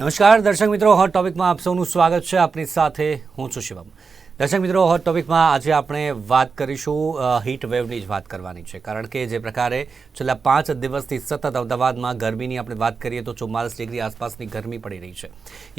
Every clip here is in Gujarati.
નમસ્કાર, દર્શક મિત્રો હોટ ટોપિકમાં આપ સૌનું સ્વાગત છે. આપની સાથે હું છું શિવમ. દર્શક મિત્રો હોટ ટોપિકમાં આજે આપણે વાત કરીશું હીટ વેવની જ વાત કરવાની છે. કારણ કે જે પ્રકારે છેલ્લા પાંચ દિવસથી સતત અમદાવાદમાં ગરમીની આપણે વાત કરીએ તો ચુમ્માલીસ ડિગ્રી આસપાસની ગરમી પડી રહી છે.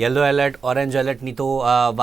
યલો એલર્ટ ઓરેન્જ એલર્ટની તો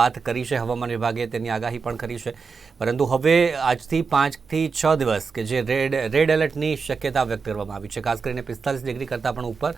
વાત કરી છે હવામાન વિભાગે, તેની આગાહી પણ કરી છે. પરંતુ હવે આજથી પાંચથી છ દિવસ કે જે રેડ રેડ એલર્ટની શક્યતા વ્યક્ત કરવામાં આવી છે. ખાસ કરીને પિસ્તાલીસ ડિગ્રી કરતાં પણ ઉપર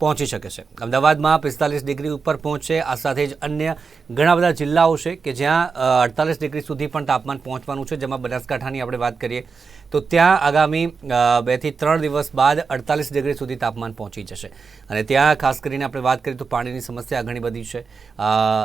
પહોંચી શકે છે. અમદાવાદમાં પિસ્તાલીસ ડિગ્રી ઉપર પહોંચશે આ સાથે જ અન્ય ઘણા બધા જિલ્લાઓ છે કે જ્યાં અડતાલીસ ડિગ્રી સુધી પણ તાપમાન પહોંચવાનું છે. જેમાં બનાસકાંઠાની આપણે વાત કરીએ તો ત્યાં આગામી બેથી ત્રણ દિવસ બાદ અડતાલીસ ડિગ્રી સુધી તાપમાન પહોંચી જશે. અને ત્યાં ખાસ કરીને આપણે વાત કરીએ તો પાણીની સમસ્યા ઘણી બધી છે.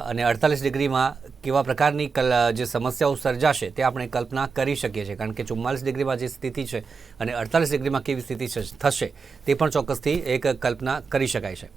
અને અડતાલીસ ડિગ્રીમાં કેવા પ્રકારની કલ, જે સમસ્યાઓ સર્જાશે તે આપણે કલ્પના કરી શકીએ છીએ. કારણ કે ચુમ્માલીસ ડિગ્રીમાં જે સ્થિતિ છે અને અડતાલીસ ડિગ્રીમાં કેવી સ્થિતિ થશે તે પણ ચોક્કસથી એક કલ્પના કરી શકાય છે.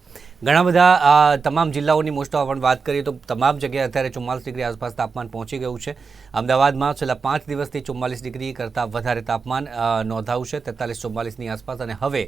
ઘણા બધા તમામ જિલ્લાઓની મોસ્ટ ઓફ વાત કરીએ તો તમામ જગ્યાએ અત્યારે ચુમ્માલીસ ડિગ્રી આસપાસ તાપમાન પહોંચી ગયું છે. અમદાવાદમાં છેલ્લા પાંચ દિવસથી ચુમ્માલીસ ડિગ્રી કરતાં વધારે તાપમાન નોંધાયું છે, તેતાલીસ ચુમ્માલીસની આસપાસ અને હવે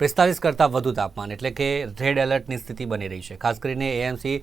પિસ્તાલીસ કરતાં વધુ તાપમાન, એટલે કે રેડ એલર્ટની સ્થિતિ બની રહી છે. ખાસ કરીને એએમસી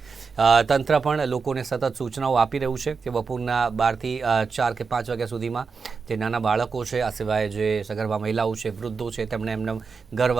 તંત્ર પણ લોકોને સતત સૂચનાઓ આપી રહ્યું છે કે બપોરના બારથી ચાર કે પાંચ વાગ્યા સુધીમાં જે નાના બાળકો છે, આ સિવાય જે સગર્ભા મહિલાઓ છે, વૃદ્ધો છે તેમણે એમને ઘર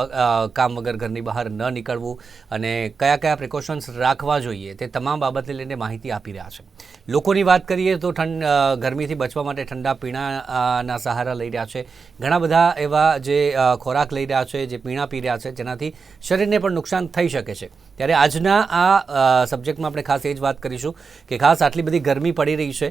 કામ વગર ઘરની બહાર ન નીકળવું અને કયા કયા પ્રિકોશન્સ રાખવા જોઈએ તે તમામ બાબતને લઈને માહિતી આપી રહ્યા છે. લોકોની વાત કરીએ તો ઠંડ ગરમીથી બચવા માટે ઠંડા પીણાના સહારા લઈ રહ્યા છે. ઘણા બધા એવા જે ખોરાક લઈ રહ્યા છે, જે પીણા પી રહ્યા છે, જેનાથી શરીરને પણ નુકસાન થઈ શકે છે. ત્યારે આજના આ સબ્જેક્ટમાં આપણે ખાસ એ જ વાત કરીશું કે ખાસ આટલી બધી ગરમી પડી રહી છે.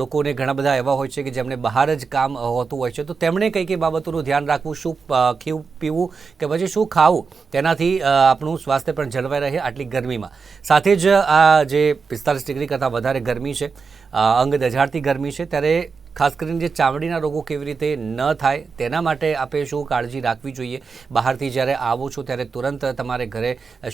લોકોને ઘણા બધા એવા હોય છે કે જેમને બહાર જ કામ હોતું હોય છે. તો તેમણે કઈ કઈ બાબતોનું ધ્યાન રાખવું, શું ખીવું પીવું કે પછી શું ખાવું, તેનાથી આપણું સ્વાસ્થ્ય પણ જળવાઈ રહે આટલી ગરમીમાં. સાથે જ આ જે પિસ્તાલીસ ડિગ્રી કરતાં વધારે ગરમી છે અંગ દઝાડતી ગરમી છે, ત્યારે ખાસ કરીને જે ચામડીના રોગો કેવી રીતે ન થાય તેના માટે આપે શું કાળજી રાખવી જોઈએ? બહારથી જ્યારે આવો છો ત્યારે તુરંત તમારે ઘરે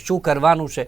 શું કરવાનું છે?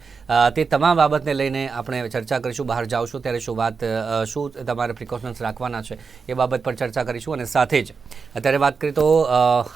તે તમામ બાબતને લઈને આપણે ચર્ચા કરીશું. બહાર જાઓ છો ત્યારે શું વાત શું તમારે પ્રિકોશન્સ રાખવાના છે એ બાબત પર ચર્ચા કરીશું અને સાથે જ અત્યારે વાત કરીએ તો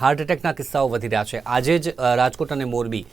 હાર્ટ એટેકના કિસ્સાઓ વધી રહ્યા છે. આજે જ રાજકોટ અને મોરબી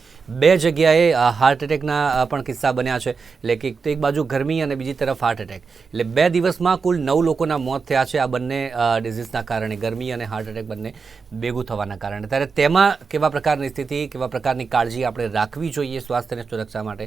બે જગ્યાએ હાર્ટ એટેકના પણ કિસ્સા બન્યા છે. એટલે કે એક બાજુ ગરમી અને બીજી તરફ હાર્ટ એટેક એટલે બે દિવસમાં કુલ નવ લોકોના મોત થયા છે આ બંને ડિઝીઝના કારણે, ગરમી અને હાર્ટ એટેક બંને ભેગું થવાના કારણે. ત્યારે તેમાં કેવા પ્રકારની સ્થિતિ, કેવા પ્રકારની કાળજી આપણે રાખવી જોઈએ સ્વાસ્થ્યની સુરક્ષા માટે?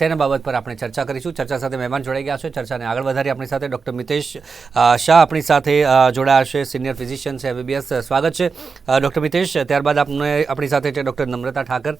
તેના બાબત પર આપણે ચર્ચા કરીશું. ચર્ચા સાથે મહેમાન જોડાઈ ગયા છે. ચર્ચાને આગળ વધારી આપણી સાથે ડૉક્ટર મિતેશ શાહ આપણી સાથે જોડાયા છે. સિનિયર ફિઝિશિયન છે એમબીબીએસ સ્વાગત છે. ડૉક્ટર મિતેશ, ત્યારબાદ આપણે આપણી સાથે છે ડૉક્ટર નમ્રતા ઠાકર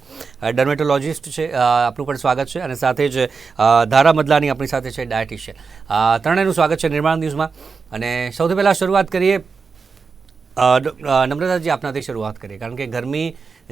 ડર્મેટોલોજિસ્ટ છે. આપનું પણ સ્વાગત છે. અને સાથે જ ધારા મદલાની આપણી સાથે છે ડાયટિશિયન ત્રણેયનું સ્વાગત છે નિર્માણ ન્યૂઝમાં. અને સૌથી પહેલાં શરૂઆત કરીએ નમ્રતાજી આપનાથી શરૂઆત કરીએ. કારણ કે ગરમી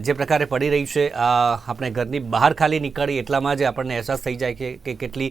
જે પ્રકારે પડી રહી છે આપણે ઘરની બહાર ખાલી નીકળી એટલામાં જ આપણને અહેસાસ થઈ જાય કે કેટલી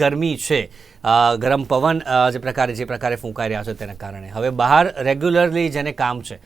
ગરમી છે. ગરમ પવન જે પ્રકારે જે પ્રકારે ફૂંકાઈ રહ્યા છે તેના કારણે. હવે બહાર રેગ્યુલરલી જેને કામ છે,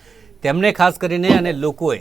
તેમને ખાસ કરીને અને લોકોએ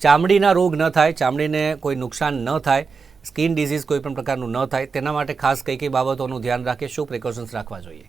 ચામડીના રોગ ન થાય, ચામડીને કોઈ નુકસાન ન થાય, સ્કિન ડિઝીઝ કોઈ પણ પ્રકારનું ન થાય, તેના માટે ખાસ કઈ કઈ બાબતોનું ધ્યાન રાખીએ, શું પ્રિકોશન્સ રાખવા જોઈએ.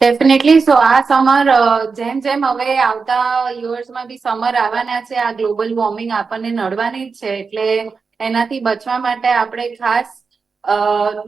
ડેફિનેટલી સો આ સમર જેમ જેમ હવે આવતા યર્સમાં બી સમર આવવાના છે, આ ગ્લોબલ વોર્મિંગ આપણને નડવાની જ છે. એટલે એનાથી બચવા માટે આપણે ખાસ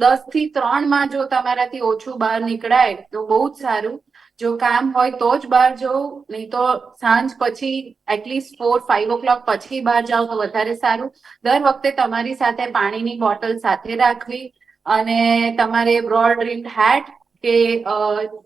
દસથી ત્રણમાં જો તમારાથી ઓછું બહાર નીકળાય, તો બહુ જ સારું. જો કામ હોય તો જ બહાર જવું નહીં તો સાંજ પછી at least four five o'clock પછી બહાર જાઓ તો વધારે સારું. દર વખતે તમારી સાથે પાણીની બોટલ સાથે રાખવી અને તમારે બ્રોડ રિમ્ડ હેટ કે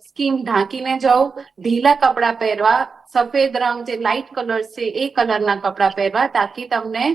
સ્કીન ઢાંકીને જવું ઢીલા કપડાં પહેરવા, સફેદ રંગ જે લાઇટ કલર છે એ કલરના કપડાં પહેરવા તાકી તમને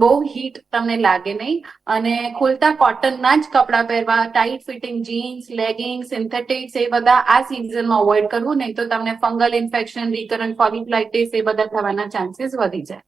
બહુ હીટ તમને લાગે નહીં. અને ખુલતા કોટનના જ કપડાં પહેરવા, tight fitting jeans legging synthetics એ બધા આ સિઝનમાં અવોઇડ કરવું, નહીં તો તમને ફંગલ ઇન્ફેક્શન, રિકરન્ટ ફોલિક્લાઇટિસ એ બધા થવાના ચાન્સીસ વધી જાય.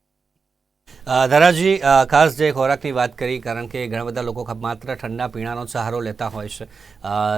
ધરાજી ખાસ જે ખોરાકની વાત કરી, કારણ કે ઘણા બધા લોકો માત્ર ઠંડા પીણાનો સહારો લેતા હોય છે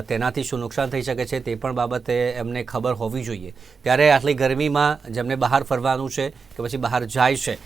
તેનાથી શું નુકસાન થઈ શકે છે તે પણ બાબતે એમને ખબર હોવી જોઈએ. ત્યારે આટલી ગરમીમાં જેમને બહાર ફરવાનું છે કે પછી બહાર જાય છે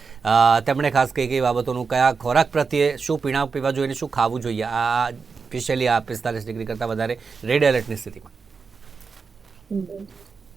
તેમણે ખાસ કઈ કઈ બાબતોનું, કયા ખોરાક પ્રત્યે શું પીણા પીવા જોઈએ શું ખાવું જોઈએ, આ સ્પેશિયલી આ પિસ્તાલીસ ડિગ્રી કરતાં વધારે રેડ એલર્ટની સ્થિતિમાં.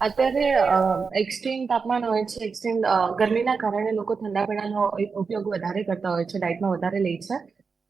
અત્યારે એક્સ્ટ્રીમ તાપમાન હોય છે એક્સ્ટ્રીમ ગરમીના કારણે લોકો ઠંડા પીણાનો ઉપયોગ વધારે કરતા હોય છે, ડાયટમાં વધારે લે છે.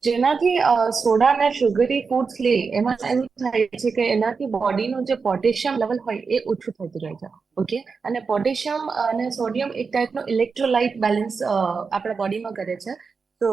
જેનાથી સોડા અને શુગરી ફૂડ્સ લે, એમાં એવું થાય છે કે એનાથી બોડીનું જે પોટેશિયમ લેવલ હોય એ ઓછું થતું રહે છે ઓકે અને પોટેશિયમ અને સોડિયમ એક ટાઈપનો ઇલેક્ટ્રોલાઇટ બેલેન્સ આપણા બોડીમાં કરે છે. તો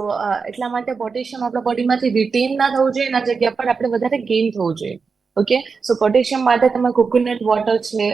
એટલા માટે પોટેશિયમ આપણા બોડીમાંથી રિટેન ના થવું જોઈએ, એના જગ્યા પર આપણે વધારે ગેઇન થવું જોઈએ. ઓકે સો પોટેશિયમ માટે તમે કોકોનટ વોટર છે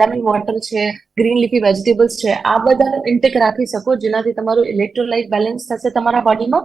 લેમન વોટર છે ગ્રીન લીફી વેજીટેબલ્સ છે, આ બધાનો ઇન્ટેક રાખી શકો જેનાથી તમારું ઇલેક્ટ્રોલાઇટ બેલેન્સ થશે તમારા બોડીમાં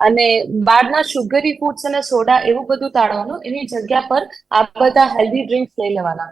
અને બહારના શુગરી ફૂડ્સ અને સોડા એવું બધું ટાળવાનું એની જગ્યા પર આ બધા હેલ્ધી ડ્રિંક્સ લઈ લેવાના.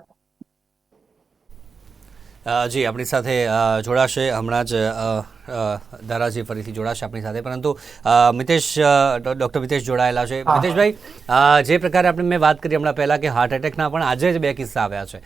જી, આપણી સાથે જોડાશે હમણાં જ અ, ફરીથી જોડાશે આપણી સાથે. પરંતુ મિતેશ ડૉક્ટર મિતેશ જોડાયેલા છે. મિતેશભાઈ જે પ્રકારે આપણે મેં વાત કરી હમણાં પહેલાં કે હાર્ટ એટેકના પણ આજે જ બે કિસ્સા આવ્યા છે.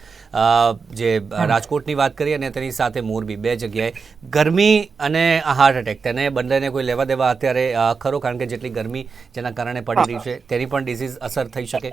જે રાજકોટની વાત કરી અને તેની સાથે મોરબી બે જગ્યાએ ગરમી અને હાર્ટ એટેક તેને બંનેને કોઈ લેવા દેવા અત્યારે ખરો કારણ કે જેટલી ગરમી જેના કારણે પડી રહી છે તેની પણ ડિસીઝ અસર થઈ શકે.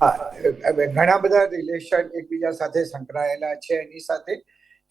ઘણા બધા રિલેશન એકબીજા સાથે સંકળાયેલા છે. એની સાથે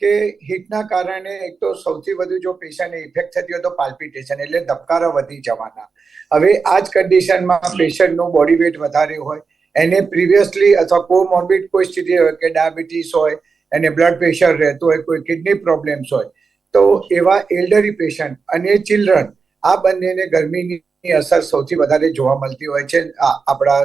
કે હીટના કારણે એક તો સૌથી વધુ જો પેશન્ટને ઇફેક્ટ થતી હોય તો પાલ્પિટેશન એટલે ધબકારા વધી જવાના. હવે આ જ કન્ડિશનમાં પેશન્ટનું બોડી વેટ વધારે હોય એને પ્રિવિયસલી અથવા કોમોર્બિડ કોઈ સ્થિતિ હોય કે ડાયાબિટીસ હોય એને બ્લડ પ્રેશર રહેતું હોય કોઈ કિડની પ્રોબ્લેમ્સ હોય તો એવા એલ્ડરી પેશન્ટ અને ચિલ્ડ્રન આ બંનેને ગરમીની અસર સૌથી વધારે જોવા મળતી હોય છે આપણા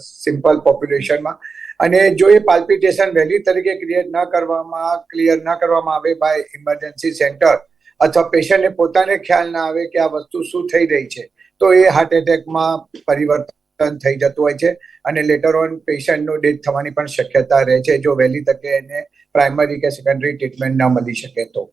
સિમ્પલ પોપ્યુલેશનમાં અને જો એ પાલ્પિટેશન વહેલી તરીકે ક્રિએટ ન કરવામાં ક્લિયર ન કરવામાં આવે બાય ઇમરજન્સી સેન્ટર અથવા પેશન્ટને પોતાને ખ્યાલ ના આવે કે આ વસ્તુ શું થઈ રહી છે, તો એ હાર્ટ એટેકમાં પરિવર્તન થઈ જતું હોય છે અને લેટર ઓન પેશન્ટનું ડેથ થવાની પણ શક્યતા રહે છે, જો વહેલી તકે એને પ્રાઇમરી કે સેકન્ડરી ટ્રીટમેન્ટ ન મળી શકે તો.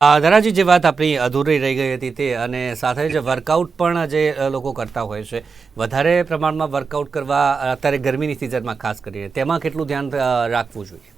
ધરાજી જે વાત આપણી અધૂરી રહી ગઈ હતી તે અને સાથે જ વર્કઆઉટ પણ જે લોકો કરતા હોય છે. વધારે પ્રમાણમાં વર્કઆઉટ કરવા અત્યારે ગરમીની સિઝનમાં ખાસ કરીને. તેમાં કેટલું ધ્યાન રાખવું જોઈએ?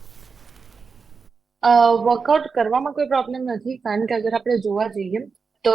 વર્કઆઉટ કરવામાં કોઈ પ્રોબ્લેમ નથી. કારણ કે અગર આપણે જોવા જઈએ તો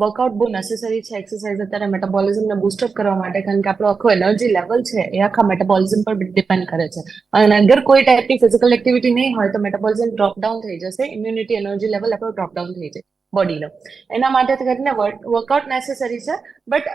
વર્કઆઉટ બહુ નેસેસરી છે એક્સરસાઇઝ અત્યારે મેટાબોલિઝમને બુસ્ટઅપ કરવા માટે, કારણ કે આપણો આખો એનર્જી લેવલ છે, એ આખા મેટાબોલિઝમ પર ડિપેન્ડ કરે છે. અને અગર કોઈ ટાઈપની ફિઝિકલ એક્ટિવિટી નહીં હોય, તો મેટાબોલિઝમ ડ્રોપ ડાઉન થઈ જશે ઇમ્યુનિટી એનર્જી લેવલ આપણો ડ્રોપ ડાઉન થઈ જાય બોડીનો એના માટે કરીને વર્કઆઉટ નેસેસરી છે બટ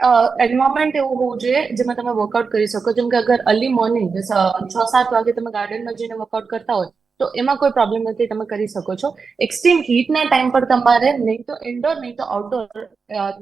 એન્વાયરમેન્ટ એવું હોવું જોઈએ, જેમાં તમે વર્કઆઉટ કરી શકો. જેમ કે અગર અર્લી મોર્નિંગ છ સાત વાગે તમે ગાર્ડનમાં જઈને વર્કઆઉટ કરતા હોય તો એમાં કોઈ પ્રોબ્લેમ નથી, તમે કરી શકો છો. એક્સ્ટ્રીમ હીટના ટાઈમ પર તમારે નહીં તો ઇન્ડોર નહીં તો આઉટડોર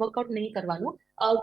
વર્કઆઉટ નહીં કરવાનું.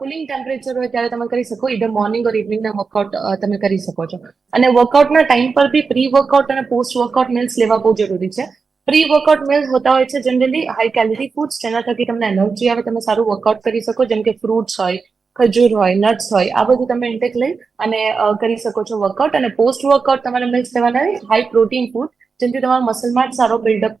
કુલિંગ ટેમ્પરેચર હોય ત્યારે તમે કરી શકો ઇધર મોર્નિંગ ઓર ઇવનિંગના વર્કઆઉટ તમે કરી શકો છો. અને વર્કઆઉટના ટાઈમ પર બી પ્રી વર્કઆઉટ અને પોસ્ટ વર્કઆઉટ મિલ્સ લેવા બહુ જરૂરી છે. પ્રી વર્કઆઉટ મિલ્સ હોતા હોય છે જનરલી હાઈ કેલરી ફૂડ્સ જેના થકી તમને એનર્જી આવે, તમે સારું વર્કઆઉટ કરી શકો, જેમ કે ફ્રૂટ્સ હોય ખજૂર હોય નટ્સ હોય, આ બધું તમે ઇન્ટેક લઈ અને કરી શકો છો વર્કઆઉટ અને પોસ્ટ વર્કઆઉટ તમારે મિલ્સ લેવાના હાઈ પ્રોટીન ફૂડ જેમથી તમારો મસલ માસ સારો બિલ્ડઅપ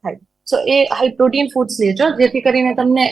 થાય. સો એ હાઈ પ્રોટીન ફૂડ્સ લેજો જેથી કરીને તમને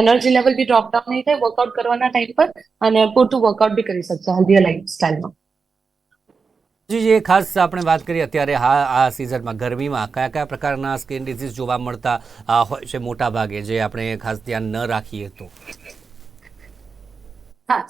એનર્જી લેવલ બી ડ્રોપ ડાઉન નહીં થાય વર્કઆઉટ કરવાના ટાઈમ પર અને પૂરતું વર્કઆઉટ બી કરી શકશો હેલ્ધી લાઈફ સ્ટાઈલમાં જી, જે ખાસ આપણે વાત કરીએ, અત્યારે હા, આ સિઝનમાં ગરમીમાં કયા કયા પ્રકારના સ્કિન ડિસીઝ જોવા મળતા હોય છે મોટા ભાગે જે આપણે ખાસ ધ્યાન ન રાખીએ તો?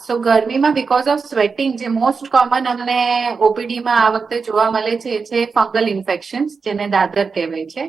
સો ગરમીમાં બીકોઝ ઓફ સ્વેટિંગ જે મોસ્ટ કોમન અમને ઓપીડીમાં આ વખતે જોવા મળે છે, એ છે ફંગલ ઇન્ફેક્શન જેને દાદર કહેવાય છે.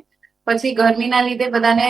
પછી ગરમીના લીધે બધાને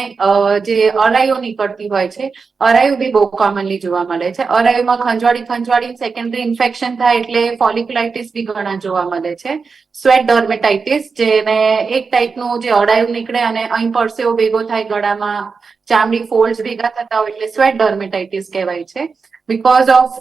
જે અરાઈઓ નીકળતી હોય છે અરાયું બી બહુ કોમનલી જોવા મળે છે. અરાયુમાં ખંજવાળી ખંજવાળી સેકન્ડરી ઇન્ફેક્શન થાય એટલે ફોલિક્યુલાઇટિસ બી ઘણા જોવા મળે છે. સ્વેટ ડર્મેટાઇટિસ જેને એક ટાઈપનું જે અડાયું નીકળે અને અહીં પરસેવો ભેગો થાય ગળામાં ચામડી ફોલ્ડ ભેગા થતા હોય એટલે સ્વેટ ડર્મેટાઇટિસ કહેવાય છે. બીકોઝ ઓફ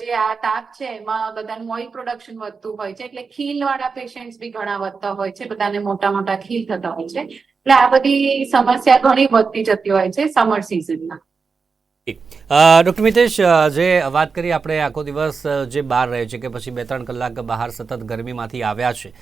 જે આ તાપ છે, એમાં બધાનું ઓઇલ પ્રોડક્શન વધતું હોય છે, એટલે ખીલ વાળા પેશન્ટ્સ બી ઘણા વધતા હોય છે, બધાને મોટા મોટા ખીલ થતા હોય છે. એટલે આ બધી સમસ્યા ઘણી વધતી જતી હોય છે સમર સિઝનમાં ડૉક્ટર મિતેશ જે વાત કરી આપણે આખો દિવસ જે બહાર રહે છે કે પછી બે ત્રણ કલાક બહાર સતત ગરમીમાંથી આવ્યા છે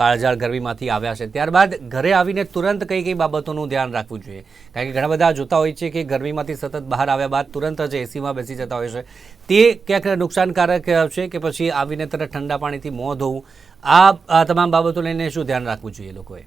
કાળઝાળ ગરમીમાંથી આવ્યા છે, ત્યારબાદ ઘરે આવીને તુરંત કઈ કઈ બાબતોનું ધ્યાન રાખવું જોઈએ. કારણ કે ઘણા બધા જોતા હોય છે કે ગરમીમાંથી સતત બહાર આવ્યા બાદ તુરંત જ એસીમાં બેસી જતા હોય છે. તે ક્યાંક નુકસાનકારક છે કે પછી આવીને તરત ઠંડા પાણીથી મોં ધોવું. આ તમામ બાબતો લઈને શું ધ્યાન રાખવું જોઈએ લોકોએ?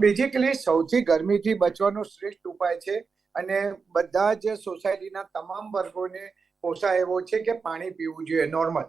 બેઝિકલી સૌથી ગરમીથી બચવાનો શ્રેષ્ઠ ઉપાય છે અને બધા જ સોસાયટીના તમામ વર્ગોને પોષાય એવો છે કે પાણી પીવું જોઈએ નોર્મલ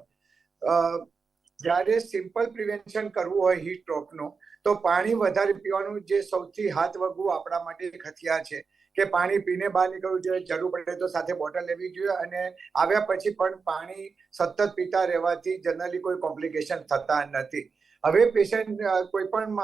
જ્યારે સિમ્પલ પ્રિવેન્શન કરવું હોય હીટ સ્ટ્રોકનું તો પાણી વધારે પીવાનું જે સૌથી હાથ વગવું આપણા માટે એક છે કે પાણી પીને બહાર નીકળવું જોઈએ, જરૂર પડે તો સાથે બોટલ લેવી જોઈએ અને આવ્યા પછી પણ પાણી સતત પીતા રહેવાથી જનરલી કોઈ કોમ્પ્લિકેશન થતા નથી. હવે પેશન્ટ કોઈ પણ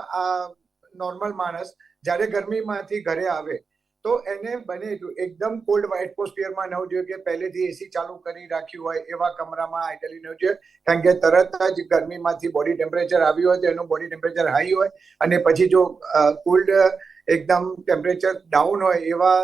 નોર્મલ માણસ જ્યારે ગરમીમાંથી ઘરે આવે તો એને બને એકદમ કોલ્ડ એટમોસ્ફિયરમાં ન જોઈએ કે પહેલેથી એસી ચાલુ કરી રાખ્યું હોય એવા કમરામાં આઈડલી ન જોઈએ કારણ કે તરત જ ગરમીમાંથી બોડી ટેમ્પરેચર આવ્યું હોય તો એનું બોડી ટેમ્પરેચર હાઈ હોય. અને પછી જો કોલ્ડ એકદમ ટેમ્પરેચર ડાઉન હોય એવા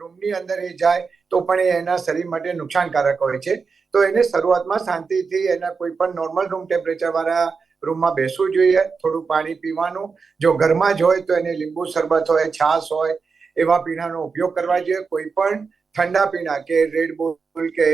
રૂમની અંદર એ જાય તો પણ એ એના શરીર માટે નુકસાનકારક હોય છે. તો એને શરૂઆતમાં શાંતિથી એના કોઈ પણ નોર્મલ રૂમ ટેમ્પરેચર વાળા રૂમમાં બેસવું જોઈએ. થોડું પાણી પીવાનું. જો ઘરમાં જ હોય તો એને લીંબુ શરબત હોય, છાશ હોય એવા પીણાનો ઉપયોગ કરવા જોઈએ. કોઈ પણ ઠંડા પીણા કે રેડ બુલ કે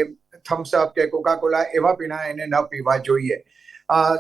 થમ્સઅપ કે કોકાકોલા એવા પીણા એને ન પીવા જોઈએ.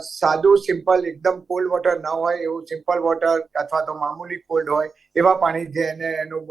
સાદું સિમ્પલ એકદમ કોલ્ડ વોટર ન હોય, એવું સિમ્પલ વોટર અથવા તો મામૂલી કોલ્ડ હોય, એવા પાણીથી એને એનું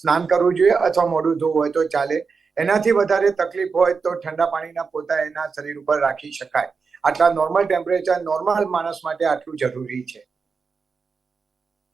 સ્નાન કરવું જોઈએ અથવા મોઢું ધોવું હોય તો ચાલે. એનાથી વધારે તકલીફ હોય તો ઠંડા પાણીના પોતા એના શરીર ઉપર રાખી શકાય. આટલા નોર્મલ ટેમ્પરેચર નોર્મલ માણસ માટે આટલું જરૂરી છે.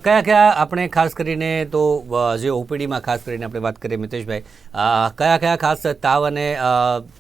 કયા કયા આપણે ખાસ કરીને તો જે ઓપીડીમાં ખાસ કરીને આપણે વાત કરીએ મિતેશભાઈ કયા કયા ખાસ તાવ અને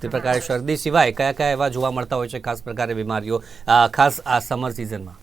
તે પ્રકારે શરદી સિવાય કયા કયા એવા જોવા મળતા હોય છે ખાસ પ્રકારે બીમારીઓ ખાસ આ સમર સિઝનમાં?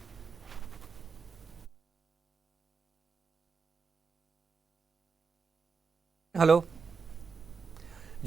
હલો.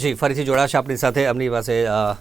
જી, ફરીથી જોડાશે આપણી સાથે. એમની પાસે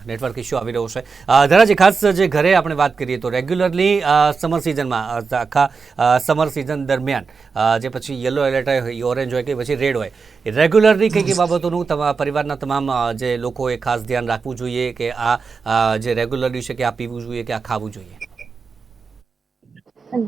નેટવર્ક ઇશ્યુ આવી રહ્યો છે. ધરાજી ખાસ જે ઘરે આપણે વાત કરીએ તો રેગ્યુલરલી સમર સિઝનમાં આખા સમર સિઝન દરમિયાન જે પછી યલો એલર્ટ હોય ઓરેન્જ હોય કે પછી રેડ હોય રેગ્યુલરલી કઈ કઈ બાબતોનું તમારા પરિવારના તમામ જે લોકોએ ખાસ ધ્યાન રાખવું જોઈએ કે આ જે રેગ્યુલરલી છે કે આ પીવું જોઈએ કે આ ખાવું જોઈએ?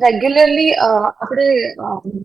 રેગ્યુલરલી આપણે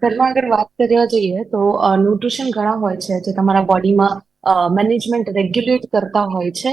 ઘરમાં આગળ વાત કરવા જઈએ તો ન્યુટ્રિશન ઘણા હોય છે જે તમારા બોડીમાં મેનેજમેન્ટ રેગ્યુલેટ કરતા હોય છે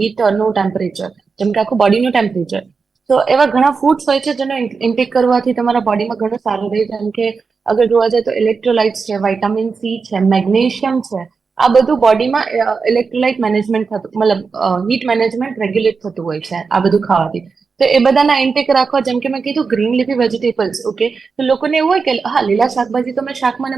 હીટનું ટેમ્પરેચર જેમ કે આખું બોડીનું ટેમ્પરેચર તો એવા ઘણા ફૂડ્સ હોય છે જેનો ઇન્ટેક કરવાથી તમારા બોડીમાં ઘણું સારું રહે. જેમ કે અગર જોવા જાય તો ઇલેક્ટ્રોલાઇટ્સ છે વાઇટામિન સી છે મેગ્નેશિયમ છે. આ બધું બોડીમાં ઇલેક્ટ્રોલાઇટ મેનેજમેન્ટ થતું, મતલબ હીટ મેનેજમેન્ટ રેગ્યુલેટ થતું હોય છે આ બધું ખાવાથી. તો એ બધાના ઇન્ટેક રાખવા, જેમ કે મેં કીધું ગ્રીન લીફી વેજીટેબલ્સ ઓકે તો લોકોને એવું હોય કે, હા, લીલા શાકભાજી તો મેં શાકમાં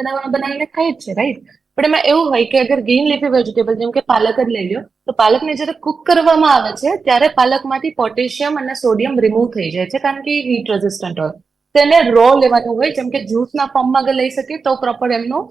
બનાવવા બનાવીને ખાઈ જ છે રાઈટ પણ એમાં એવું હોય કે અગર ગ્રીન લીફી વેજીટેબલ જેમ કે પાલક જ લઈ લો તો પાલકને જ્યારે કુક કરવામાં આવે છે, ત્યારે પાલકમાંથી પોટેશિયમ અને સોડિયમ રિમૂવ થઈ જાય છે, કારણ કે હીટ રેઝિસ્ટન્ટ હોય. તેને રો લેવાનું હોય, જેમ કે જ્યુસના ફોર્મમાં અગર લઈ શકીએ, તો પ્રોપર એમનું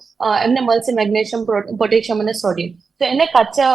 એમને મળશે મેગ્નેશિયમ પોટેશિયમ અને સોડિયમ તો એને કાચા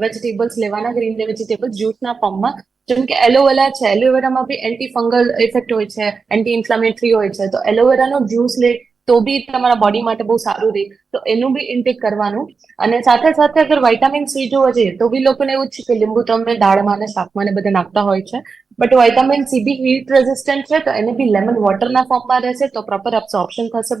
વેજીટેબલ્સ લેવાના ગ્રીન વેજીટેબલ્સ જ્યુસના ફોર્મમાં જેમ કે એલોવેરા છે એલોવેરામાં બી એન્ટી ફંગલ ઇફેક્ટ હોય છે એન્ટી ઇન્ફ્લામેટરી હોય છે, તો એલોવેરાનો જ્યુસ લે તો બી તમારા બોડી માટે બહુ સારું રહે તો એનું બી ઇન્ટેક કરવાનું. અને સાથે સાથે અગર વાઇટામિન સી જોવા જઈએ, તો બી લોકોને એવું છે કે લીંબુ તમે દાળમાં અને શાકમાં ને બધે નાખતા હોય છે. બટ વાઇટામિન સી બી હીટ રેઝિસ્ટન્ટ છે, તો એને બી લેમન વોટરના ફોર્મમાં રહેશે, તો પ્રોપર અબ્સોર્પ્શન થશે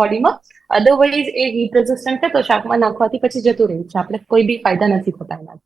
બોડીમાં અદરવાઇઝ એ હીટ રેઝિસ્ટન્ટ છે, તો શાકમાં નાખવાથી પછી જતું રહે છે. આપણે કોઈ બી ફાયદા નથી થતા એના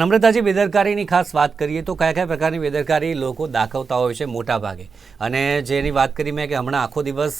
નમ્રતાજી બેદરકારીની ખાસ વાત કરીએ તો કયા કયા પ્રકારની બેદરકારી લોકો દાખવતા હોય છે મોટા ભાગે અને જેની વાત કરી મેં કે હમણાં આખો દિવસ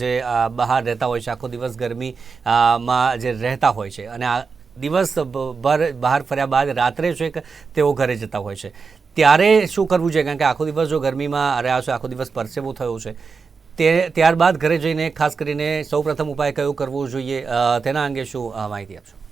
જે બહાર રહેતા હોય છે, આખો દિવસ ગરમીમાં જે રહેતા હોય છે. અને આ દિવસ ભર, બહાર ફર્યા બાદ રાત્રે છે તેઓ ઘરે જતા હોય છે. ત્યારે શું કરવું જોઈએ? કારણ કે આખો દિવસ જો ગરમીમાં રહ્યા છે, આખો દિવસ પરસેવો થયો છે, તે, ત્યારબાદ ઘરે જઈને ખાસ કરીને સૌપ્રથમ ઉપાય કયો કરવો જોઈએ? તેના અંગે શું માહિતી આપશો?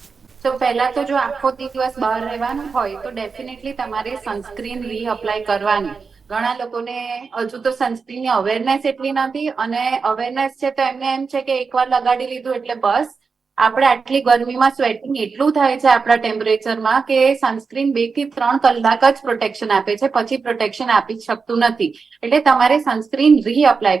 તો પહેલા તો જો આખો દિવસ બહાર રહેવાનું હોય, તો ડેફિનેટલી તમારે સનસ્ક્રીન રી અપ્લાય કરવાની. ઘણા લોકોને હજુ તો સનસ્ક્રીનની અવેરનેસ એટલી નથી અને અવેરનેસ છે તો એમને એમ છે કે એકવાર લગાડી લીધું એટલે બસ. આપણે આટલી ગરમીમાં સ્વેટિંગ એટલું થાય છે આપણા ટેમ્પરેચરમાં કે સનસ્ક્રીન બેથી ત્રણ કલાક જ પ્રોટેક્શન આપે છે, પછી પ્રોટેક્શન આપી શકતું નથી. એટલે તમારે સનસ્ક્રીન રી અપ્લાય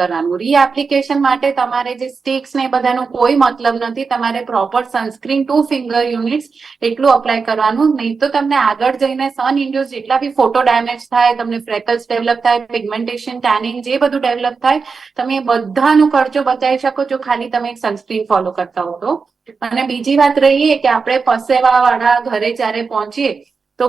કરવાનું. રી એપ્લિકેશન માટે તમારે જે સ્ટિક્સ ને બધાનો કોઈ મતલબ નથી. તમારે proper sunscreen two finger units એટલું અપ્લાય કરવાનું. નહીં તો તમને આગળ જઈને સન ઇન્ડ્યુસ જેટલા બી ફોટો ડેમેજ થાય, તમને ફ્રેકલ્સ ડેવલપ થાય પિગમેન્ટેશન ટેનિંગ જે બધું ડેવલપ થાય, તમે બધાનો ખર્ચો બચાવી શકો છો. ખાલી તમે સનસ્ક્રીન ફોલો કરતા હો તો. અને બીજી વાત રહીએ કે આપણે ફસેવા વાળા ઘરે જ્યારે પહોંચીએ, તો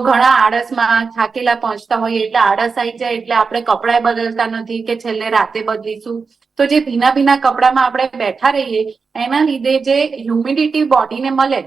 ઘણા આળસમાં થાકેલા પહોંચતા હોઈએ, એટલે આળસ આવી જાય, એટલે આપણે કપડાં બદલતા નથી કે છેલ્લે રાતે બદલીશું. તો જે ભીના ભીના કપડામાં આપણે બેઠા રહીએ, એના લીધે જે હ્યુમિડિટી બોડીને મળે,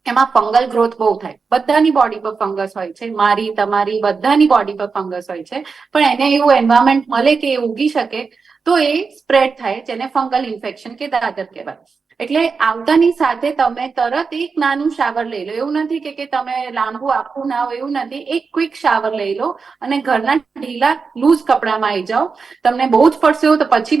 એમાં ફંગલ ગ્રોથ બહુ થાય. બધાની બોડી પર ફંગસ હોય છે, મારી, તમારી, બધાની બોડી પર ફંગસ હોય છે. પણ એને એવું એન્વાયરમેન્ટ મળે કે એ ઉગી શકે, તો એ સ્પ્રેડ થાય, જેને ફંગલ ઇન્ફેક્શન કે દાદર કહેવાય. એટલે આવતાની સાથે તમે તરત એક નાનું શાવર લઈ લો. એવું નથી કે તમે લાંબુ આખું ના હોય, એવું નથી. એક ક્વિક શાવર લઈ લો અને ઘરના ઢીલા લૂઝ કપડામાં આવી જાઓ. તમને બહુ જ પડશે તો પછી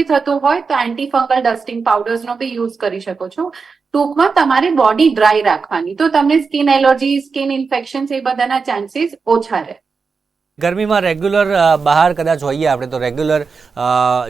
બી થતું હોય તો એન્ટી ફંગલ ડસ્ટિંગ પાવડર્સનો બી યુઝ કરી શકો છો. ટૂંકમાં તમારી બોડી ડ્રાય રાખવાની. તો તમને સ્કિન એલર્જી સ્કિન ઇન્ફેક્શન એ બધાના ચાન્સીસ ઓછા રહે. ગરમીમાં રેગ્યુલર બહાર કદાચ હોઈએ આપણે તો રેગ્યુલર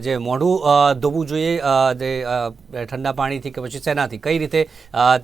જે મોઢું ધોવું જોઈએ જે ઠંડા પાણીથી કે પછી શેનાથી કઈ રીતે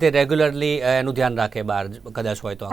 તે રેગ્યુલરલી એનું ધ્યાન રાખે બહાર કદાચ હોય તો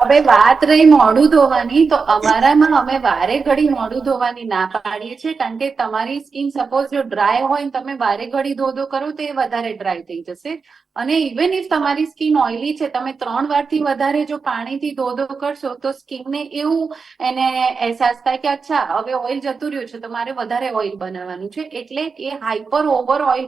હવે વાત રહી મોઢું ધોવાની તો અમારામાં અમે વારે ઘડી મોઢું ધોવાની ના પાડીએ છીએ કારણ કે તમારી સ્કિન સપોઝ જો ડ્રાય હોય તમે વારે ઘડી ધો ધો કરો તો એ વધારે ડ્રાય થઈ જશે. અને ઇવન ઇફ તમારી સ્કિન ઓઇલી છે, તમે ત્રણ વારથી વધારે જો પાણીથી ધો ધો કરશો, તો સ્કિનને એવું એને અહેસાસ થાય કે અચ્છા, હવે ઓઇલ જતું રહ્યું છે, તો મારે વધારે ઓઇલ બનાવવાનું છે. એટલે એ હાઇપર ઓવર ઓઇલ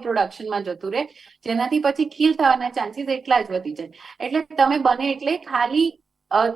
પ્રોડક્શનમાં જતું રહે, જેનાથી પછી ખીલ થવાના ચાન્સીસ એટલા જ વધી જાય. એટલે તમે બને એટલે ખાલી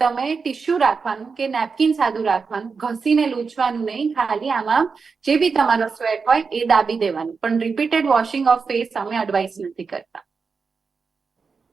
તમે ટીશ્યુ રાખવાનું કે નેપકિન સાદું રાખવાનું, ઘસીને લૂછવાનું નહીં, ખાલી આમાં જે બી તમારો સ્વેટ હોય એ દાબી દેવાનું. પણ રિપીટેડ વોશિંગ ઓફ ફેસ અમે એડવાઇસ નથી કરતા.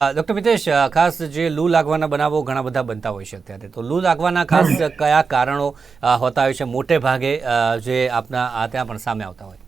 ડૉક્ટર મિતેશ ખાસ જે લૂ લાગવાના બનાવો ઘણા બધા બનતા હોય છે અત્યારે. તો લૂ લાગવાના ખાસ કયા કારણો હોતા હોય છે? મોટે ભાગે જે આપના આ ત્યાં પણ સામે આવતા હોય.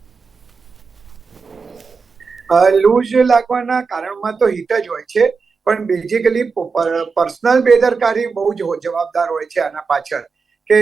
લૂઝ લાગવાના કારણમાં તો હિત જ હોય છે પણ બેઝિકલી પર્સનલ બેદરકારી બહુ જ જવાબદાર હોય છે આના પાછળ. કે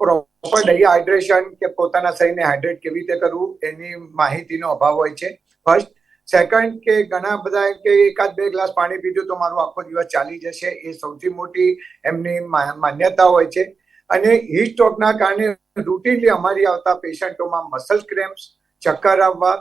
પ્રોપર ડિહાઇડ્રેશન કે પોતાના શરીરને હાઇડ્રેટ કેવી રીતે કરવું એની માહિતીનો અભાવ હોય છે. ફર્સ્ટ સેકન્ડ કે ઘણા બધા કે એકાદ બે ગ્લાસ પાણી પીધું તો મારો આખો દિવસ ચાલી જશે એ સૌથી મોટી એમની માન્યતા હોય છે. અને હીટ સ્ટ્રોકના કારણે રૂટીનલી અમારી આવતા પેશન્ટોમાં મસલ ક્રેમ્પ્સ ચક્કર આવવા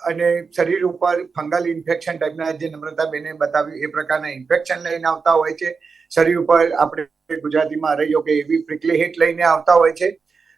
અને શરીર ઉપર ફંગલ ઇન્ફેક્શન ટાઈપના જે નમ્રતાબેને બતાવ્યું એ પ્રકારના ઇન્ફેક્શન લઈને આવતા હોય છે. શરીર ઉપર આપણે ગુજરાતીમાં રહીયો કે એવી પ્રિકલી હિટ લઈને આવતા હોય છે.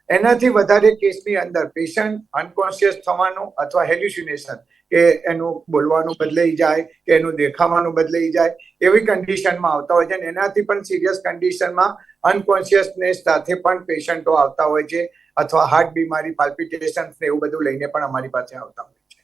એનાથી વધારે કેસની અંદર પેશન્ટ અનકોન્શિયસ થવાનું અથવા હેલ્યુસિનેશન કે એનું બોલવાનું બદલાઈ જાય, કે એનું દેખાવાનું બદલાઈ જાય, એવી કન્ડિશનમાં આવતા હોય છે અને એનાથી પણ સિરિયસ કન્ડિશનમાં અનકોન્શિયસનેસ સાથે પણ પેશન્ટો આવતા હોય છે અથવા હાર્ટ બીમારી પાલ્પિટેશન ને એવું બધું લઈને પણ અમારી પાસે આવતા હોય છે.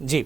જી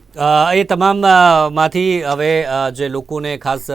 એ તમામમાંથી હવે જે લોકોને ખાસ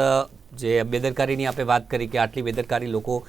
જે બેદરકારીની આપણે વાત કરી કે આટલી બેદરકારી લોકો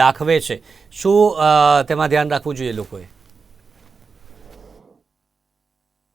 દાખવે છે, શું તેમાં ધ્યાન રાખવું જોઈએ લોકોએ?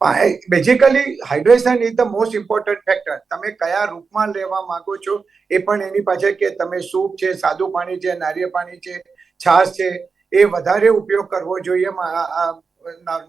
Basically hydration is the most important factor તમે કયા રૂપમાં લેવા માંગો છો એ પણ એની પાછળ કે તમે સૂપ છે, સાદું પાણી છે, નારિયેળ પાણી છે, છાશ છે, એ વધારે ઉપયોગ કરવો જોઈએ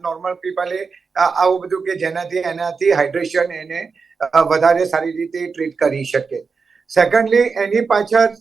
નોર્મલ પીપલે આવું બધું કે જેનાથી, એનાથી હાઇડ્રેશન એને વધારે સારી રીતે ટ્રીટ કરી શકે. સેકન્ડલી એની પાછળ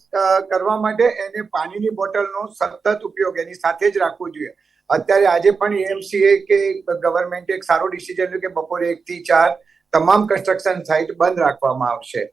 કરવા માટે એને પાણીની બોટલનો સતત ઉપયોગ એની સાથે જ રાખવો જોઈએ. અત્યારે આજે પણ એમસીએ કે ગવર્મેન્ટ એક સારો ડિસિઝન લીધું કે બપોરે એક થી ચાર તમામ કન્સ્ટ્રક્શન સાઇટ બંધ રાખવામાં આવશે.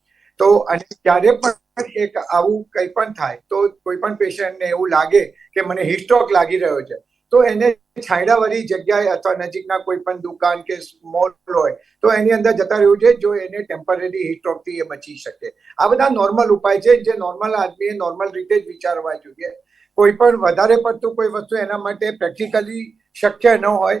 તો અને જ્યારે પણ એક આવું કંઈ પણ થાય, તો કોઈ પણ પેશન્ટને એવું લાગે કે મને હિસ્ટ્રોક લાગી રહ્યો છે, તો એને છાંયડાવાળી જગ્યાએ અથવા નજીકના કોઈ પણ દુકાન કે મોલ હોય, તો એની અંદર જતા રહેવું છે જો એને ટેમ્પરરી હિસ્ટ્રોકથી એ બચી શકે. આ બધા નોર્મલ ઉપાય છે, જે નોર્મલ આદમીએ નોર્મલ રીતે જ વિચારવા જોઈએ. કોઈ પણ વધારે પડતું કોઈ વસ્તુ એના માટે પ્રેક્ટિકલી શક્ય ન હોય,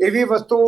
એવી વસ્તુ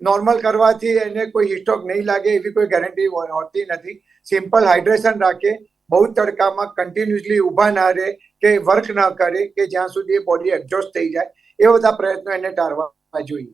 નોર્મલ કરવાથી એને કોઈ હિસ્ટોક નહીં લાગે, એવી કોઈ ગેરંટી હોતી નથી. સિમ્પલ હાઇડ્રેશન રાખે, બહુ તડકામાં કન્ટિન્યુઅસલી ઊભા ના રહે, કે વર્ક ના કરે, કે જ્યાં સુધી બોડી એક્ઝોસ્ટ થઈ જાય એ બધા પ્રયત્નો એને ટાળવા જોઈએ.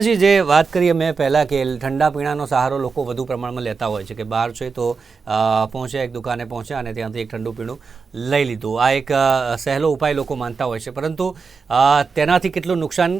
જી, જે વાત કરીએ મેં પહેલાં કે ઠંડા પીણાનો સહારો લોકો વધુ પ્રમાણમાં લેતા હોય છે કે બહાર છે તો પહોંચ્યા, એક દુકાને પહોંચ્યા અને ત્યાંથી એક ઠંડુ પીણું લઈ લીધું. આ એક સહેલો ઉપાય લોકો માનતા હોય છે. પરંતુ તેનાથી કેટલું નુકસાન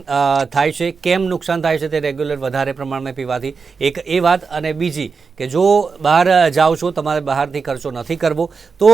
થાય છે, કેમ નુકસાન થાય છે તે રેગ્યુલર વધારે પ્રમાણમાં પીવાથી? એક એ વાત અને બીજી કે જો બહાર જાઓ છો, તમારે બહારથી ખર્ચો નથી કરવો, તો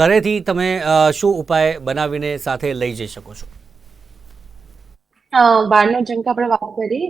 ઘરેથી તમે શું ઉપાય બનાવીને સાથે લઈ જઈ શકો છો? બહારનો ડ્રિંક આપણે વાત કરી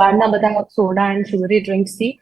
બહારના બધા સોડા એન્ડ શુગરી ડ્રિંક્સથી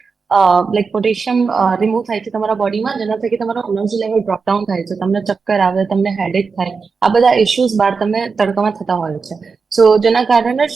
લાઈક પોટેશિયમ રિમૂવ થાય છે તમારા બોડીમાં જેના થકી તમારો એનર્જી લેવલ ડ્રોપ ડાઉન થાય છે, તમને ચક્કર આવે, તમને હેડેક થાય, આ બધા ઇશ્યુઝ બહાર તમને તડકામાં થતા હોય છે. સો જેના કારણે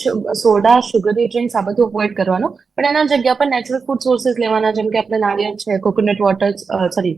સોડા શુગરી ડ્રિંક્સ આ બધું અવોઇડ કરવાનું, પણ એના જગ્યા પર નેચરલ ફૂડ સોર્સિસ લેવાના, જેમ કે આપણે નાળિયેર છે coconut water sorry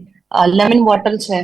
lemon water છે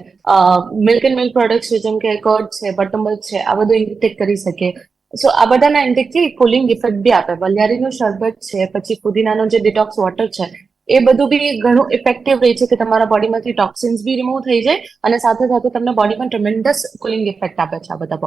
મિલ્ક એન્ડ મિલ્ક પ્રોડક્ટ્સ છે, જેમ કે કર્ડ છે બટરમલ્ક છે, આ બધું ઇન્ટેક કરી શકીએ. સો આ બધાના ઇન્ટેકથી કુલિંગ ઇફેક્ટ બી આપે. વલિયારીનું શરબત છે, પછી પુદીનાનો જે ડિટોક્સ વોટર છે, એ બધું બી ઘણું ઇફેક્ટિવ રહે છે કે તમારા બોડીમાંથી ટોક્સિન્સ બી રિમૂવ થઈ જાય અને સાથે સાથે તમને બોડીમાં ટ્રમેન્ડસ કુલિંગ ઇફેક્ટ આપે છે આ બધા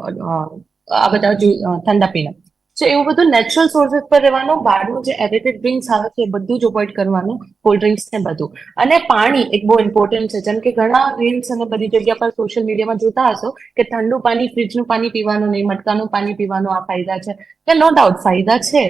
આ બધા ઠંડા પીણા. સો એવું બધું નેચરલ સોર્સિસ પર રહેવાનું બહારનું જે એડિટેડ ડ્રિંક્સ આવે છે, એ બધું જ અવોઇડ કરવાનું કોલ્ડ ડ્રિંક્સ ને બધું. અને પાણી એક બહુ ઇમ્પોર્ટન્ટ છે. જેમ કે ઘણા રીલ્સ અને બધી જગ્યા પર સોશિયલ મીડિયામાં જોતા હશો કે ઠંડુ પાણી ફ્રીજનું પાણી પીવાનું નહીં, મટકાનું પાણી પીવાનું આ ફાયદા છે. કે નો ડાઉટ ફાયદા છે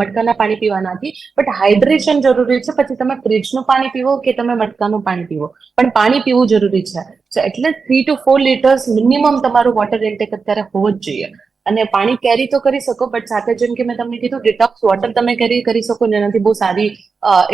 મટકાના પાણી પીવાનાથી. બટ હાઇડ્રેશન જરૂરી છે. પછી તમે ફ્રીજનું પાણી પીવો કે તમે મટકાનું પાણી પીવો? પણ પાણી પીવું જરૂરી છે. એટલે three to four litres minimum તમારું વોટર ઇન્ટેક અત્યારે હોવું જ જોઈએ. અને પાણી કેરી તો કરી શકો બટ સાથે જેમ કે મેં તમને કીધું ડિટોક્સ વોટર તમે કેરી કરી શકો ને એનાથી બહુ સારી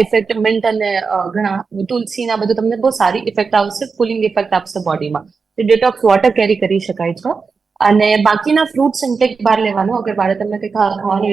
ઇફેક્ટ મિન્ટ અને ઘણા તુલસી ના બધું તમને બહુ સારી ઇફેક્ટ આવશે કુલિંગ ઇફેક્ટ આપશે બોડીમાં ડિટોક્સ વોટર કેરી કરી શકાય છે. અને બાકીના ફ્રૂટ્સ ઇન્ટેક બહાર લેવાનું, અગર બારે તમને કંઈ ખાવાની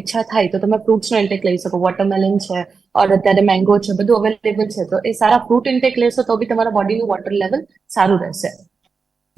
ઈચ્છા થાય તો તમે ફ્રૂટ્સનો ઇન્ટેક લઈ શકો. વોટરમેલન છે, ઓર અત્યારે મેંગો છે, બધું અવેલેબલ છે. તો એ સારા ફ્રૂટ ઇન્ટેક લેશો તો બી તમારા બોડીનું વોટર લેવલ સારું રહેશે.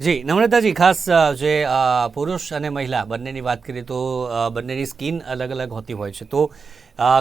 જી નમ્રતાજી ખાસ જે પુરુષ અને મહિલા બંનેની વાત કરીએ તો બંનેની સ્કિન અલગ અલગ હોતી હોય છે. તો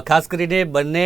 ખાસ કરીને બંને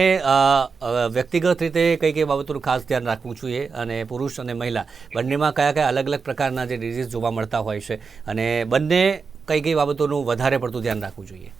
વ્યક્તિગત રીતે કઈ કઈ બાબતોનું ખાસ ધ્યાન રાખવું જોઈએ અને પુરુષ અને મહિલા બંનેમાં કયા કયા અલગ અલગ પ્રકારના જે ડિઝીઝ જોવા મળતા હોય છે અને બંને કઈ કઈ બાબતોનું વધારે પડતું ધ્યાન રાખવું જોઈએ?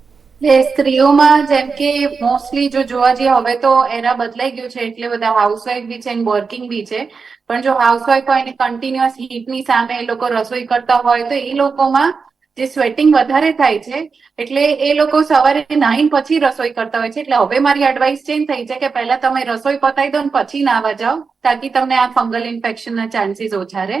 એટલે સ્ત્રીઓમાં જેમ કે મોસ્ટલી જો જોવા જઈએ, હવે તો એરા બદલાઈ ગયું છે, એટલે બધા હાઉસવાઈફ બી છે એન્ડ વર્કિંગ બી છે. પણ જો હાઉસવાઈફ હોય ને કન્ટિન્યુઅસ હીટની સામે એ લોકો રસોઈ કરતા હોય, તો એ લોકોમાં જે સ્વેટિંગ વધારે થાય છે, એટલે એ લોકો સવારે નાઈન પછી રસોઈ કરતા હોય છે. એટલે હવે મારી એડવાઇસ ચેન્જ થઈ છે કે પહેલા તમે રસોઈ પતાવી દો ને પછી નાવા જાઓ, તાકી તમને આ ફંગલ ઇન્ફેક્શનના ચાન્સીસ ઓછા રહે.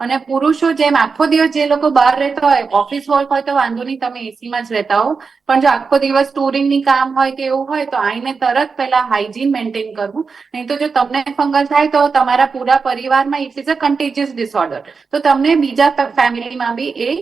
અને પુરુષો જેમ આખો દિવસ જે લોકો બહાર રહેતા હોય ઓફિસ વર્ક હોય તો વાંધો નહીં, તમે એસીમાં જ રહેતા હો. પણ જો આખો દિવસ ટુરિંગની કામ હોય કે એવું હોય તો આઈને તરત પહેલા હાઇજીન મેન્ટેન કરવું. નહીં તો જો તમને ફંગલ થાય તો તમારા પૂરા પરિવારમાં it is a contagious disorder તો તમને બીજા ફેમિલીમાં બી એ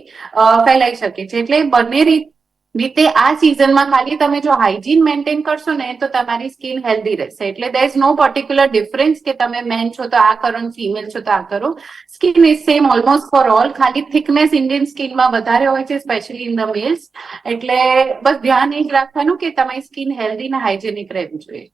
ફેલાઈ શકે છે. એટલે બંને રીત રીતે આ સિઝનમાં ખાલી તમે જો હાઇજીન મેન્ટેન કરશો ને, તો તમારી સ્કિન હેલ્ધી રહેશે. એટલે there is no particular difference કે તમે મેન છો તો આ કરો ફિમેલ છો તો આ કરો. Skin is same almost for all ખાલી થિકનેસ ઇન્ડિયન સ્કિનમાં વધારે હોય છે સ્પેશિયલી ઇન ધ મેલ્સ એટલે બસ ધ્યાન એ જ રાખવાનું કે તમારી સ્કિન હેલ્ધી ને હાઇજેનિક રહેવું જોઈએ.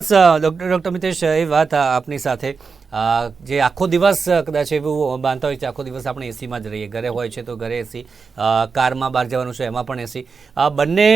ડૉક્ટર ડૉક્ટર મિતેશ, એ વાત આપની સાથે. જે આખો દિવસ કદાચ એવું બાંધતા હોય છે, આખો દિવસ આપણે એસીમાં જ રહીએ. ઘરે હોય છે તો ઘરે એસી કારમાં બહાર જવાનું છે, એમાં પણ એસી આ બંને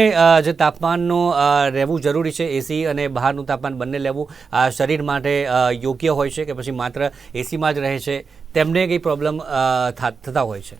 જે તાપમાનનું રહેવું જરૂરી છે એસી અને બહારનું તાપમાન બંને લેવું આ શરીર માટે યોગ્ય હોય છે કે પછી માત્ર એસીમાં જ રહે છે, તેમને કંઈ પ્રોબ્લેમ થતા હોય છે?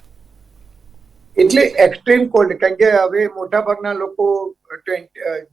એટલે એક્સ્ટ્રીમ કોલ્ડ કારણ કે હવે મોટાભાગના લોકો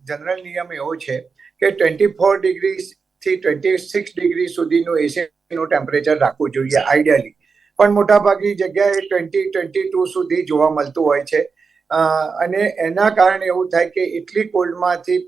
જનરલ નિયમ એવો છે કે ટ્વેન્ટી ફોર ડિગ્રી થી ટ્વેન્ટી સિક્સ ડિગ્રી સુધીનું એસીનું ટેમ્પરેચર રાખવું જોઈએ આઈડિયલી પણ મોટાભાગની જગ્યાએ ટ્વેન્ટી ટ્વેન્ટી ટુ સુધી જોવા મળતું હોય છે. અને એના કારણે એવું થાય કે એટલી કોલ્ડમાંથી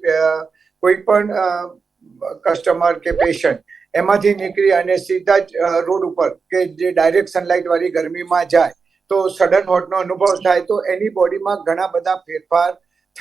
કોઈ પણ કસ્ટમર કે પેશન્ટ એમાંથી નીકળી અને સીધા જ રોડ ઉપર કે જે ડાયરેક્ટ સનલાઇટ વાળી ગરમીમાં જાય તો સડન હોટનો અનુભવ થાય તો એની બોડીમાં ઘણા બધા ફેરફાર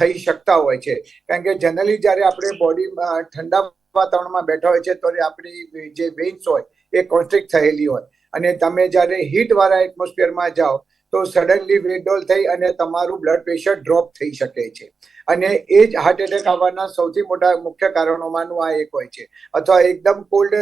થઈ શકતા હોય છે. કારણ કે જનરલી જ્યારે આપણે બોડીમાં ઠંડા વાતાવરણમાં બેઠા હોય છે, તો આપણી જે વેન્સ હોય, એ કોન્સ્ટ્રિક્ટ થયેલી હોય. અને તમે જ્યારે હીટ વાળા એટમોસ્ફિયરમાં જાઓ, તો સડનલી વેડોલ થઈ અને તમારું બ્લડ પ્રેશર ડ્રોપ થઈ શકે છે. અને એ જ હાર્ટ એટેક આવવાના સૌથી મોટા મુખ્ય કારણોમાંનું આ એક હોય છે. અથવા એકદમ કોલ્ડ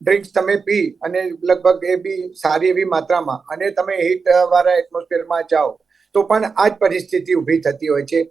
ડ્રિંક્સ તમે પી અને લગભગ એ બી સારી એવી માત્રામાં. અને તમે હીટ વાળા એટમોસ્ફિયરમાં જાઓ, તો પણ આ જ પરિસ્થિતિ ઊભી થતી હોય છે.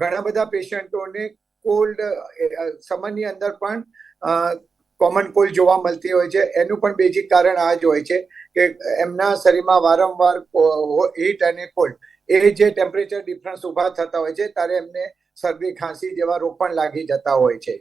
ઘણા બધા પેશન્ટોને કોલ્ડ સમરની અંદર પણ કોમન કોલ્ડ જોવા મળતી હોય છે. એનું પણ બેઝિક કારણ આ જ હોય છે કે એમના શરીરમાં વારંવાર હીટ અને કોલ્ડ. એ જે ટેમ્પરેચર ડિફરન્સ ઊભા થતા હોય છે, ત્યારે એમને શરદી, ખાંસી જેવા રોગ પણ લાગી જતા હોય છે.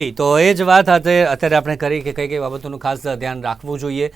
તો એ જ વાત આજે અત્યારે આપણે કરી કે કઈ કઈ બાબતોનું ખાસ ધ્યાન રાખવું જોઈએ.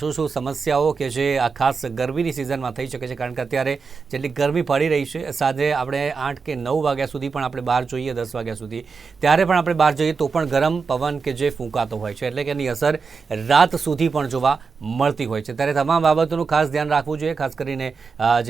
શું શું સમસ્યાઓ કે જે આ ખાસ ગરમીની સિઝનમાં થઈ શકે છે, કારણ કે અત્યારે જેટલી ગરમી પડી રહી છે, સાંજે આપણે આઠ કે નવ વાગ્યા સુધી પણ આપણે બહાર જોઈએ, દસ વાગ્યા સુધી. ત્યારે પણ આપણે બહાર જોઈએ તો પણ ગરમ પવન કે જે ફૂંકાતો હોય છે, એટલે કે એની અસર રાત સુધી પણ જોવા મળતી હોય છે. ત્યારે તમામ બાબતોનું ખાસ ધ્યાન રાખવું જોઈએ, ખાસ કરીને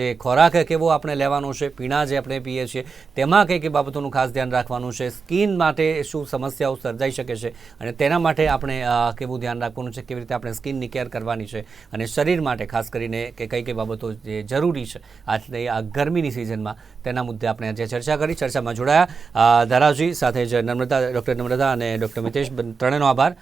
જે ખોરાક કેવો આપણે લેવાનો છે, પીણા જે આપણે પીએ છીએ, તેમાં કઈ કઈ બાબતોનું ખાસ ધ્યાન રાખવાનું છે, સ્કિન માટે શું સમસ્યાઓ સર્જાઈ શકે છે અને તેના માટે આપણે કેવું ધ્યાન રાખવાનું છે, કેવી રીતે આપણે સ્કિનની કેર કરવાની છે અને શરીર માટે ખાસ કરીને કે કઈ કઈ બાબતો જે જરૂરી છે. આજે આ ગરમીની સિઝનમાં તેના મુદ્દે આપણે આજે ચર્ચા કરી. ચર્ચામાં જોડાયા ધારાજી સાથે જ નમ્રતા, ડૉક્ટર નમ્રતા અને ડૉક્ટર મિતેશ ત્રણેયનો આભાર.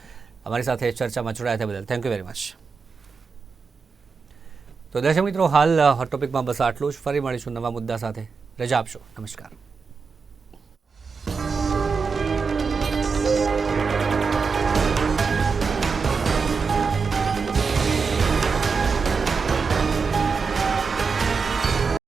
અમારી સાથે ચર્ચામાં જોડાયા તે બદલ થેન્ક યુ વેરી મચ. તો દર્શક મિત્રો, હાલ હોટ ટોપિકમાં બસ આટલું જ. ફરી મળીશું નવા મુદ્દા સાથે. રજા આપશો. નમસ્કાર.